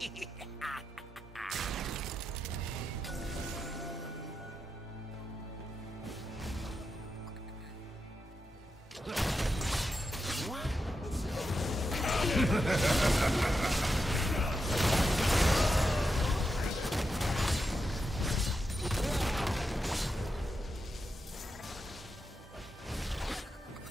hehehehe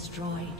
destroyed.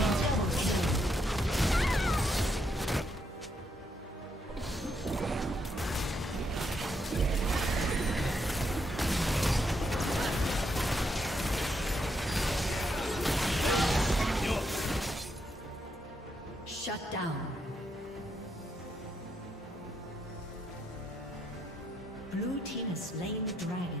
Has been destroyed. slain the dragon.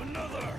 Another!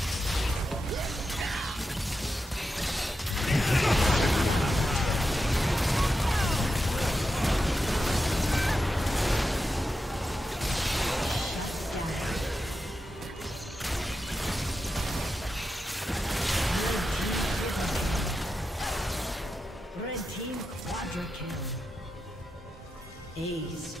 Ace.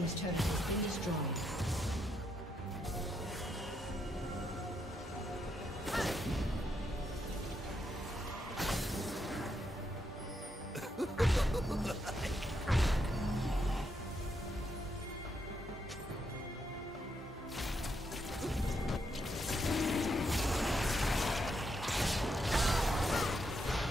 Team's turret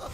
Heavy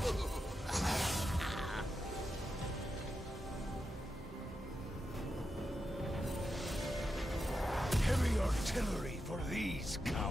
artillery for these cowards.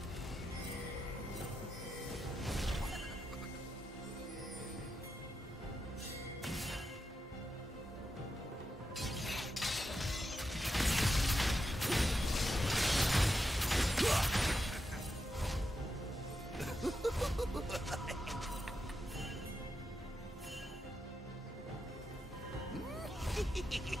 Hehehehe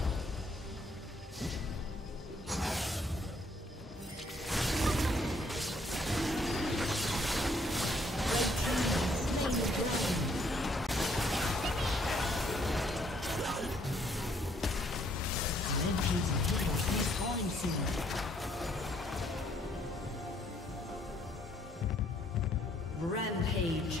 Rampage.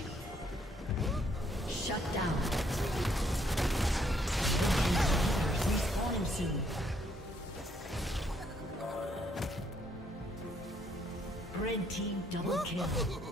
Shut down. Respawning soon. Red team double kill.